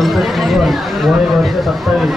संतोष किंवन वय वर्ष सत्तावीस.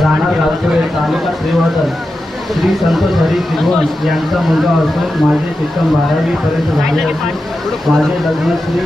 राहणार गावचे तालुका श्रीवर्धन श्री संतोष हरी किंवन यांचा मुलगा असून माझे शिक्षण बारावीपर्यंत झाले असून माझे लग्न श्री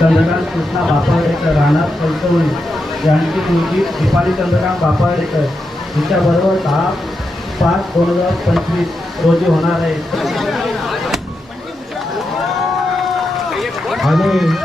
चंद्रकांत कृष्णा बापाडेकर राहणार कलसवणी यांची मुलगी दीपाली चंद्रकांत बापाडेकर हिच्याबरोबर दहा पाच दोन हजार पंचवीस रोजी होणार आहे. आणि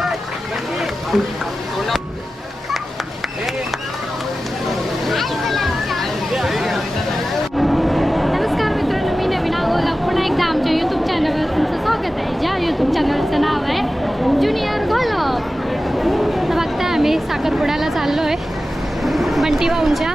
नमस्कार मित्रांनो मी नवीन अगोदर पुन्हा एकदा आमच्या यूट्यूब चॅनलवर तुमचं स्वागत आहे ज्या यूट्यूब चॅनलचं नाव आहे ज्युनियर गोलप तर बघताय आम्ही साखरपुड्याला चाललो आहे बंटी भाऊंच्या.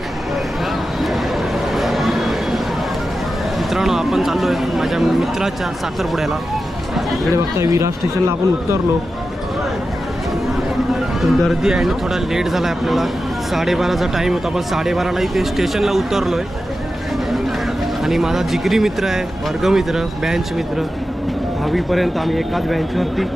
मित्रांनो आपण चाललो आहे माझ्या मित्राच्या साखरपुड्याला. इकडे बघताय विरार स्टेशनला आपण उतरलो. गर्दी आहे ना थोडा लेट झाला आहे आपल्याला. साडेबाराचा टाईम होता पण साडेबाराला इथे स्टेशनला उतरलो आहे आणि माझा जिगरी मित्र आहे वर्गमित्र बँच मित्र. दहावीपर्यंत आम्ही एकाच बँचवरती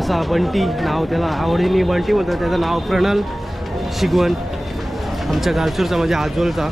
असा बंटी नाव त्याला आवडीने बंटी बोलतात. त्याचं नाव प्रणल शिगवण आमच्या गालचूरचा म्हणजे आजोलचा.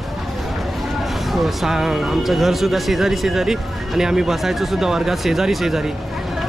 सा आमचं घरसुद्धा शेजारी शेजारी. आणि आम्ही बसायचोसुद्धा वर्गात शेजारी शेजारी.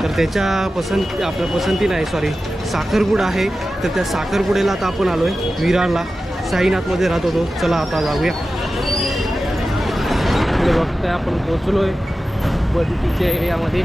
तर त्याच्या पसंत आपल्या पसंती नाही सॉरी साखरपुडा आहे. तर त्या साखरपुड्याला आता आपण आलो आहे विरारला. साईनाथमध्ये राहत होतो. चला आता जाऊया. इकडे बघताय आपण पोचलो आहे बदीच्या एरियामध्ये.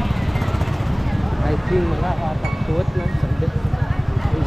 आय मला आता होत नाही सध्या.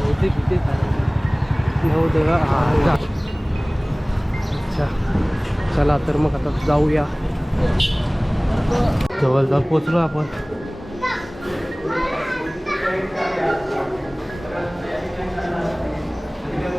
होते बहुतेक नऊ आहे हा अच्छा. चला तर मग आता जाऊया. जवळजवळ पोचलो आपण.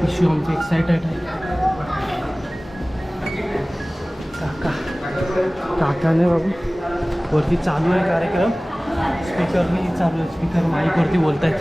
इश्यू आमचे एक्सायटेड आहे. काका. काकाने बाबू. वरती चालू आहे कार्यक्रम. स्पीकरनी चालू आहे. स्पीकर माईकवरती बोलत आहेत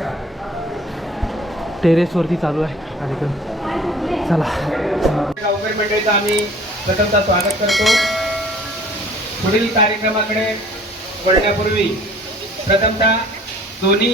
टेरेसवरती चालू आहे. कार्यक्रम. चला. गावकरी मंडळीचं आम्ही प्रथमतः स्वागत करतो. पुढील कार्यक्रमाकडे वळण्यापूर्वी प्रथमतः दोन्ही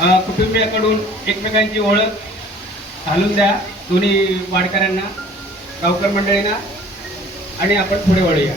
कुटुंबियाकडून एकमेकांची ओळख घालून द्या. दोन्ही वाडकऱ्यांना गावकर मंडळींना. आणि आपण पुढे वळूया.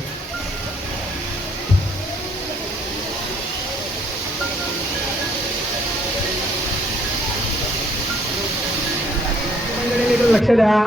लक्ष द्या.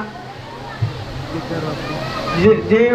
जे जे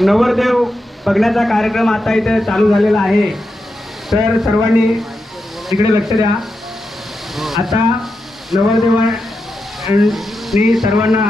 नवरदेव बघण्याचा कार्यक्रम आता इथे चालू झालेला आहे. तर सर्वांनी तिकडे लक्ष द्या. आता नवरदेवांनी सर्वांना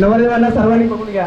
नवरदेवांना सर्वांनी बघून घ्या.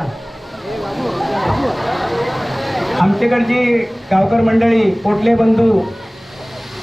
आमच्याकडची गावकर मंडळी पोटले बंधू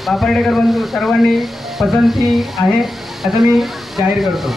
बापर्डेकर बंधू सर्वांनी पसंती आहे. असं मी जाहीर करतो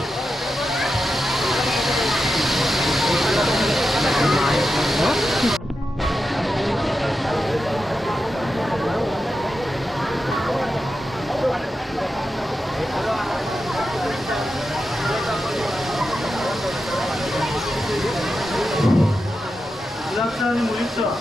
मुलाचं आणि मुलीचं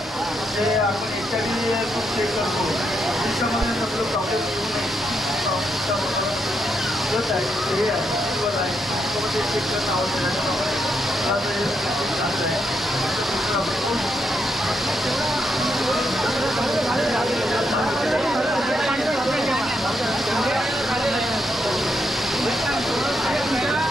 जे आपण एच आय व्ही चेक करतो त्याच्यामध्ये सगळं प्रॉब्लेम येऊ नये होत आहे हे आहे शुगर आहे त्याच्यामुळे ते चेक करणं आवश्यक आहे त्यामुळे आज हे check चालू आहे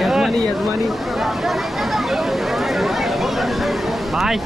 यजमानी यजमानी बाय.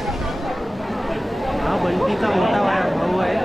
हा बंटीचा मोठा भाऊ आहे.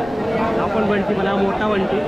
हा पण बंटी मला मोठा बंटी.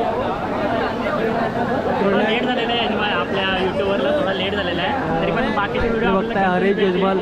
थोडा लेट झालेला आहे आपल्या युट्यूबवरला थोडा लेट झालेला आहे. तरी पण बाकीचे व्हिडिओ बघताय हरेश यजमान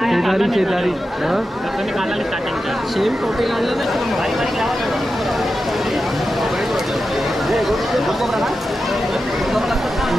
शेजारी शेजारी. हां? काढला स्टार्टिंगचा सेम टॉपिक आणलं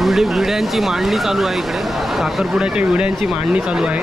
विडे विड्यांची मांडणी चालू आहे इकडे. साखरपुड्याच्या विड्यांची मांडणी चालू आहे.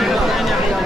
Yeah.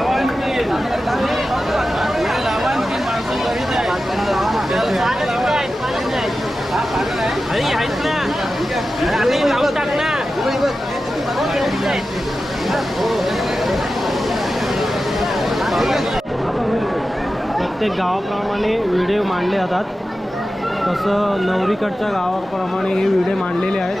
तसं नवरीकडच्या गावाप्रमाणे हे विडे मांडलेले आहेत.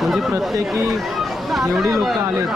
म्हणजे प्रत्येकी एवढी लोकं आलेत.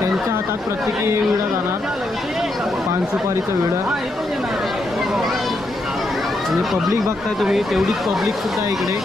त्यांच्या हातात प्रत्येकी हे विडा जाणार. पान सुपारीचं विडं. म्हणजे पब्लिक बघताय तुम्ही तेवढीच पब्लिकसुद्धा इकडे.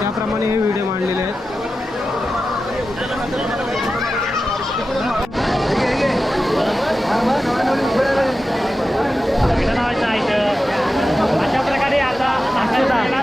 त्याप्रमाणे हे विडे मांडलेले आहेत इथं नावाचं आहे इथं. अशा प्रकारे आता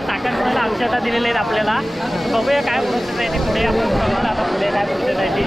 साखरपुड्याला अक्षता दिलेल्या आहेत आपल्याला बघूया काय प्रोसेस आहे ती पुढे आपण बघूया आता पुढे काय प्रोसेस आहे ती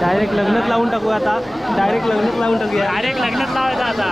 डायरेक्ट लग्नच लावून टाकू आता डायरेक्ट लग्नच लावून टाकूया डायरेक्ट लग्नात लावायचं आता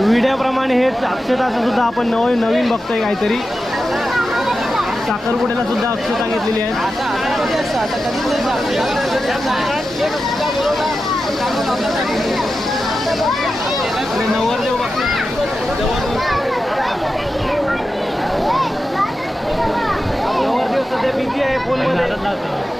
विड्याप्रमाणे हेच अक्षताचं सुद्धा आपण नवीन नवीन बघतोय काहीतरी साखरपुड्याला सुद्धा अक्षता घेतलेली आहे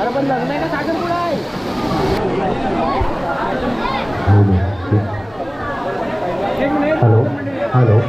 अरे पण लग्न आहे का साखरपुडा आहे? Hello hello.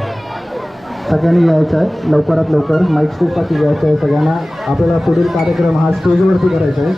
सगळ्यांनी यायचं आहे. लवकरात लवकर माईक स्टेजपासून यायचं आहे सगळ्यांना. आपल्याला पुढील कार्यक्रम हा स्टेजवरती करायचा आहे.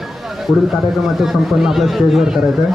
पुढील कार्यक्रमाचं संपन्न आपल्या स्टेजवर करायचं आहे.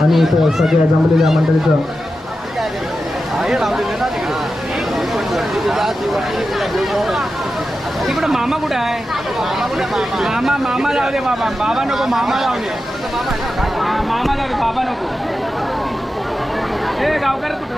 आणि इथं सगळ्या जमलेल्या मंडळीचं तिकडं. मामा कुठे आहे? मामा मामा लावले बाबा. बाबा नको मामा लावले दे. मामा लावले बाबा नको. ए गावकर कुठं?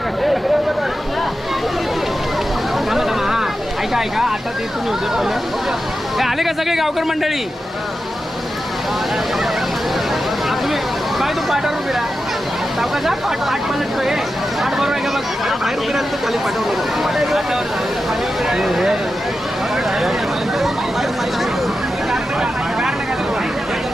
हा ऐका ऐका. आता ते तुम्ही होते पहिले हे आले का सगळे गावकर मंडळी? तुम्ही काय तू पाठावर उभी राहा? सावकाश हा, पाठ पाठ पलटतो हे पाठ बरोबर आहे का बघ? बाहेर उभी राहिलं तर खाली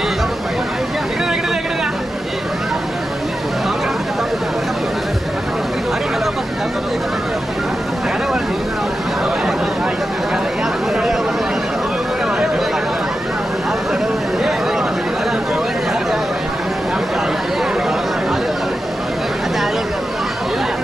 इकडे इकडे इकडे जा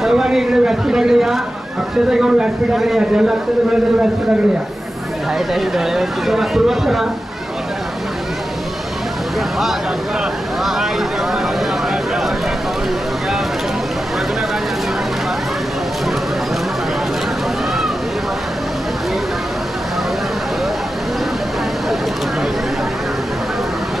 सर्वांनी इकडे व्यासपीठाकडे या अक्षता घेऊन व्यासपीठाकडे या? ज्यांना अक्षता मिळेल व्यासपीठाकडे या. चला, सुरुवात करा.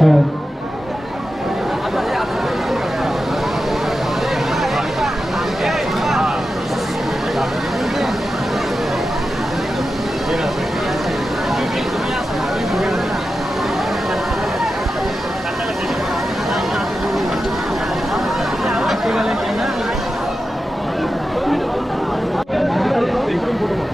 हॅलो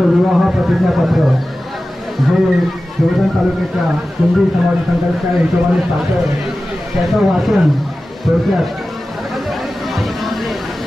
आजचं विवाह प्रतिज्ञापत्र. जे शिवजन तालुक्याच्या हिंदी समाज संघटनेच्या हिशोबाने चालतं त्याचं वाचन थोडक्यात.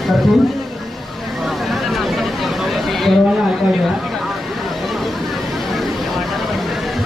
करतील सर्वांना ऐकायला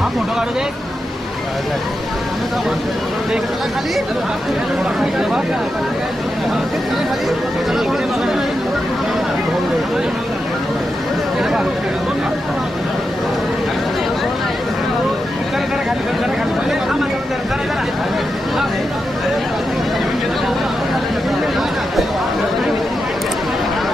हा फोटो काढू दे.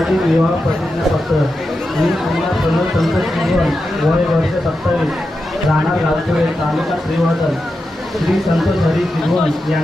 अंतिम विवाह प्रतिज्ञापत्र मी कुमार प्रमोद संतोष किंवन वय वर्ष सत्तावीस राहणार गावचुळे तालुका श्रीवर्धन श्री संतोष हरी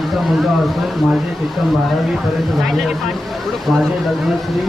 किंवन मुलगा असून माझे शिक्षण बारावीपर्यंत झाले असून माझे लग्न श्री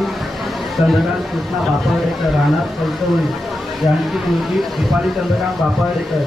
चंद्रकांत कृष्णा बापाडेकर राहणार कलकवणी यांची मुलगी दीपाली चंद्रकांत बापाडेकर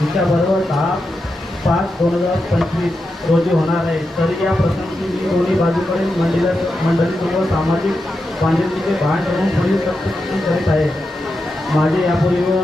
हिच्याबरोबर दहा पाच दोन हजार पंचवीस रोजी होणार आहे. तरी या प्रसंगी मी दोन्ही बाजूकडील मंडळी मंडळीसोबत सामाजिक बांधिलकीचे भान ठेवून पुढील चौकशी करीत आहे. माझे यापूर्वी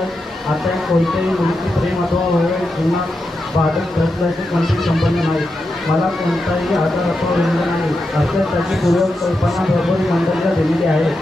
आता कोणत्याही मुलीची प्रेम अथवा वगैरे किंवा बाधक असल्याचे कोणतेही संबंध नाही मला कोणताही आजार अथवा विरोध नाही. अशा त्याची पूर्वकल्पना बरोबर मंडळीला दिलेली आहे.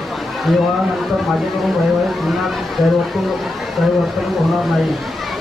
विवाहानंतर माझ्याकडून वैवाहिक पुन्हा गैरवर्तणूक गैरवर्तणूक होणार नाही.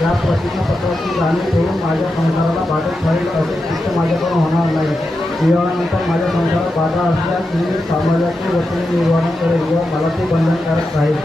या प्रतिज्ञापत्राची जाणीव ठेवून माझ्या संसाराला बाधक ठरेल असे शिस्त माझ्याकडून होणार नाही. विवाहानंतर माझ्या संसारात बाधा असल्यास मी समाजाची वतीने निर्वाहन करेल व मला ते बंधनकारक राहील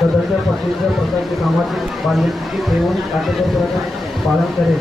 सदस्य पत्नीच्या प्रकारची कामाची बांधिलकी ठेवून काटेकोरपणे पालन करेल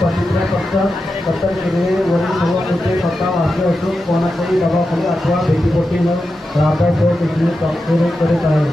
प्रतिज्ञापत्र पत्र केलेले वरील सर्व मुद्दे स्वतः वाचले असून कोणाकडे दबावाखाली अथवा भेटीपोटी न राहता तो देखील पूर्ण करीत आहे.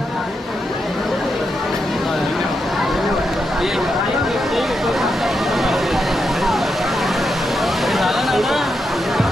झालं ना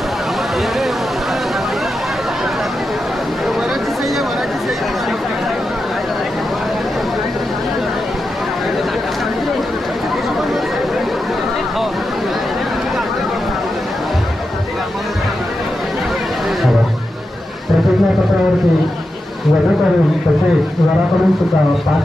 करून तसेच घराकडून सुद्धा पाच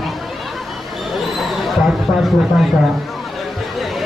पाच पाच लोकांचा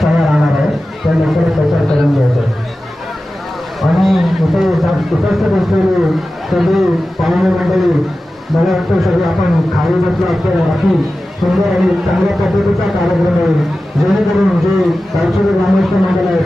सह्या राहणार आहे. त्या लवकरच प्रचार करून घ्यायचा आणि इथे उपस्थित असलेले सगळी पाहुणे मंडळी मला वाटतं सगळे आपण खाली बसलो असतो. अति सुंदर आणि चांगल्या पद्धतीचा कार्यक्रम आहे. जेणेकरून जे गावचुरी ग्रामस्थ मंडळ आहे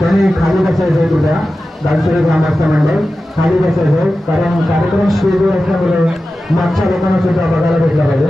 त्यांनी खाली बसायचं आहे तुझ्या गावचुरी ग्रामस्थ मंडळ खाली बसायचं आहे. कारण कार्यक्रम स्टेजवर असल्यामुळे मागच्या लोकांना सुद्धा बघायला भेटला पाहिजे.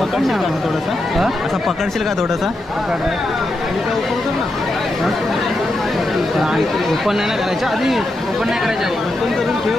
पकडशील का थोडंसा? असा पकडशील का थोडासा? ओपन नाही ना करायच्या आधी ओपन नाही करायच्या ओपन करून ठेव.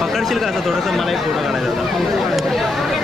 पकडशील का असं थोडंसं? मला एक फोटो काढायचा होता.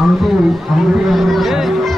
आमची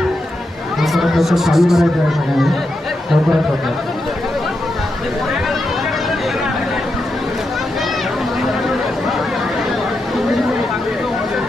लवकरात लवकर चालू करायचं आहे सगळ्यांनी लवकरात लवकर.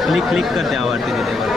क्लिक क्लिक करते आवडते तिथे. कर.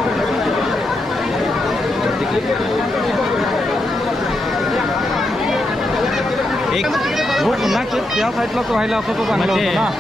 एक. हो पुन्हा त्या साईडला तो राहिला असतो तो चांगला होता ना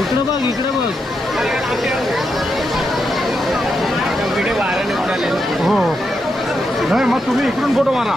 इकडं बघ इकडं बघ. हो. नाही मग तुम्ही इकडून फोटो मारा.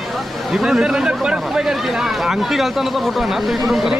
इकडून इकडून photo मारा. अंगठी घालतानाचा फोटो आहे ना तो इकडून करा.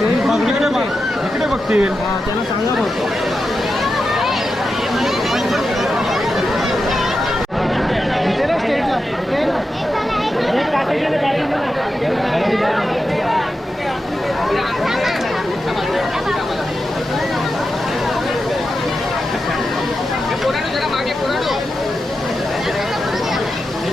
ते इकडे बघ इकडे बघतील त्याला सांगा बघ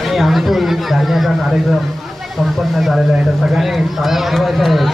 आणि आमचे गाण्याचा कार्यक्रम संपन्न झालेला आहे. तर सगळ्यांनी टाळ्या वाजवायच्या आहे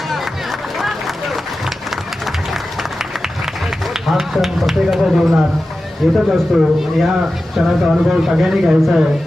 हा क्षण प्रत्येकाच्या जीवनात येतच असतो. या क्षणाचा अनुभव सगळ्यांनी घ्यायचा आहे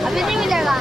अभी नहीं मिलेगा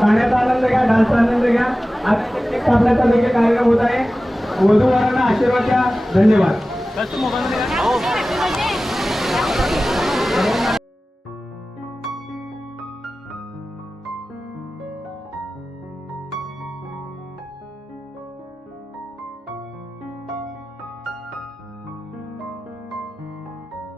गाण्याचा आनंद घ्या डान्सचा आनंद घ्या आज आपल्याचा देखील कार्यक्रम होत आहे. वधूवरांना आशीर्वाद द्या. धन्यवाद.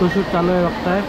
फोटोशूट चालू आहे बघताय.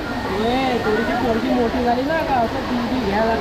थोडीशी पोरगी मोठी झाली ना का असं ती घ्यायला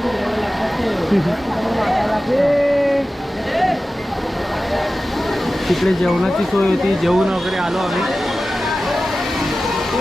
तिकडे जेवणाची सोय होती जेवण वगैरे आलो आम्ही.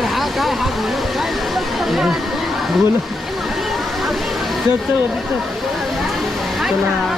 हा काय हा बोल. चल चल. चला.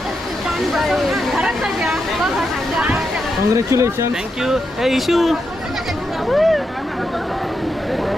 कॉंग्रॅच्युलेशन थँक्यू इशू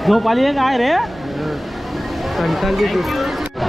झोप आली आहे काय रे? कंटाळली तू.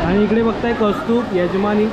आणि इकडे बघताय कौस्तुभ यजमानी.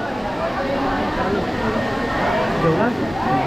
जेवला?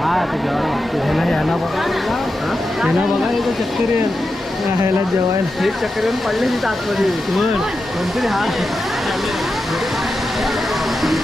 हा आता जेवायला लागतो ह्याला ह्याला बघा. ह्याला बघा चक्कर ह्याला जेवायला. हे चक्कर येऊन पडले तिथं आतमध्ये. बर. कोणतरी हा.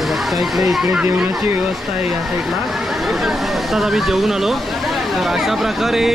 बघता इकडे इकडे जेवणाची व्यवस्था आहे या साईडला आत्ताच आम्ही जेवून आलो. तर अशा प्रकारे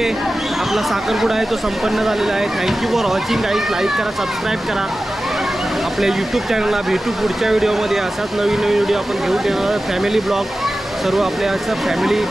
आपला साखरपुडा आहे तो संपन्न झालेला आहे. Thank you for watching guys like करा सबस्क्राईब करा. आपल्या यूट्यूब चॅनलला भेटू पुढच्या व्हिडिओमध्ये असाच नवीन नवीन व्हिडिओ आपण घेऊ येणार फॅमिली ब्लॉग सर्व आपल्या असं फॅमिली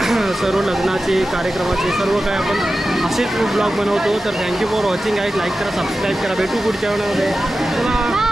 सर्व लग्नाचे कार्यक्रमाचे सर्व काय आपण असेच ब्लॉग बनवतो. तर thank you for watching guys like करा सबस्क्राईब करा. भेटू पुढच्या व्हिडिओमध्ये चला.